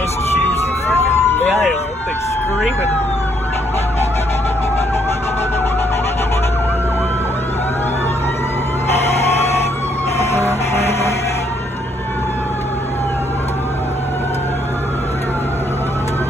those Qs are freaking. Yeah, I know. They screaming.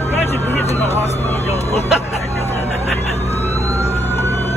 Imagine being in the hospital and that.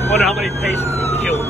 Wonder how many patients we killed.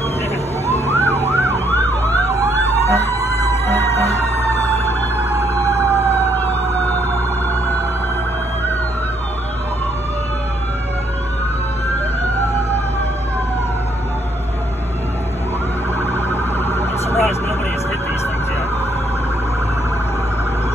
I'm surprised nobody has hit these things yet.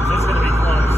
This is going to be close.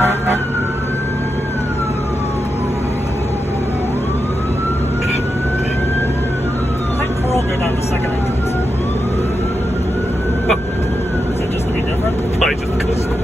I think Coral go down the second entrance. Is it just to be different? Probably just goes cool.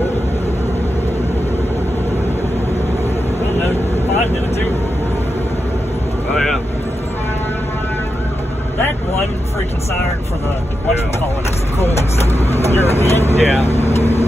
I don't Did it too. Oh, yeah. That one freaking siren for the whatchamacallit is the coolest. European. Yeah.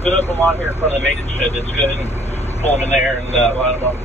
Just put up them on here in front of the maintenance shed. That's good. And pull them in there and uh, line them up.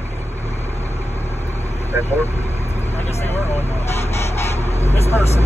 Okay, four. I just think we're going on. This person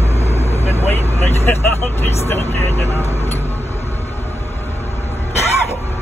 been waiting to get out. He still can't get out.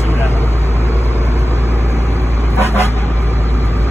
Two down.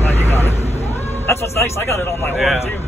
Now you got it. That's what's nice. I got it on my horn too.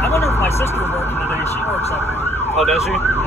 I wonder if my sister's working today. She works up. Oh, does she?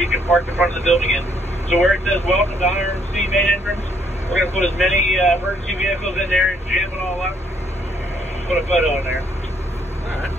We can park in front of the building. And so where it says welcome to IRMC main entrance, we're going to put as many uh, emergency vehicles in there and jam it all up. Put a photo in there. Alright.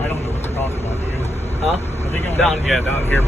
I don't know what they're talking about, do you? Huh? Are they going Down, yeah, down here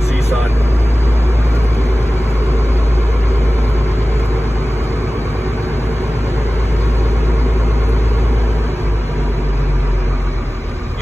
the RMC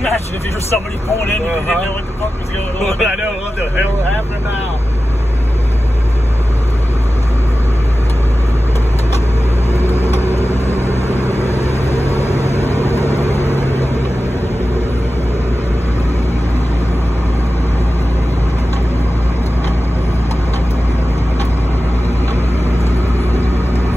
imagine if you were somebody pulling in and you didn't know what the fuck was going on. I know what the hell happened now.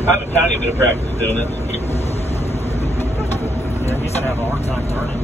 I have a tiny bit of practice doing this. Yeah, he's gonna have a hard time turning.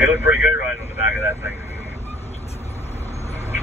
You look pretty good riding on the back of that thing.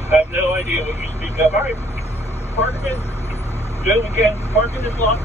I have no idea what you speak of. All right, park in. Joe, we can park in this lot.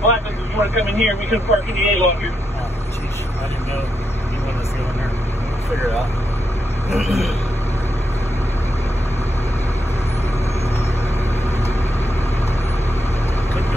What happens if you want to come in here? We can park in the A lot here. Oh, jeez, I didn't know he wanted us to go in there. We'll figure it out.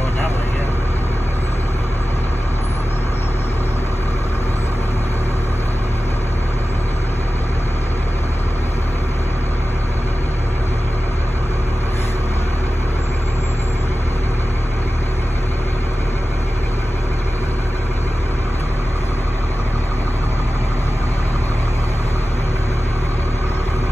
Could go in that way, yeah.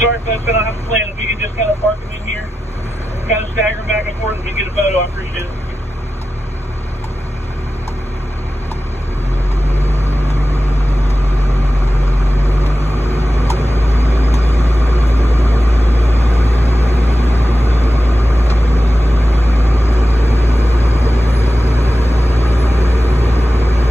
Sorry, folks, I don't have a plan. If we can just kind of park them in here, kind of stagger back and forth, and we get a photo. I appreciate it.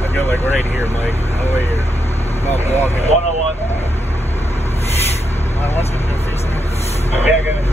I feel like right here, Mike. Oh, wait here. Not walking. 101. I was gonna go face there. Yeah, I got it.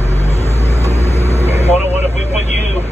101, if we put you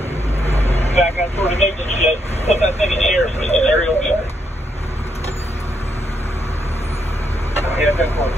toward the maintenance shed, put that thing in the air so we can aerial view. Yeah, that's close.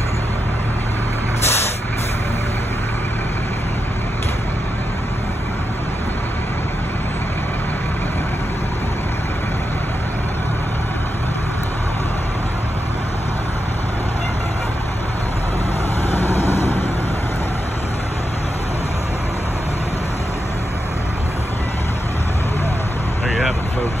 There you have it, folks.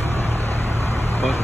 Of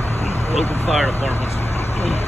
Local fire departments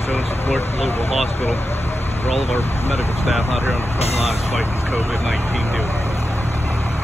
showing support to the local hospital for all of our medical staff out here on the front lines fighting COVID-19 deal.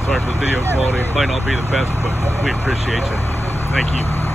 Sorry for the video quality. It might not be the best, but we appreciate you. Thank you.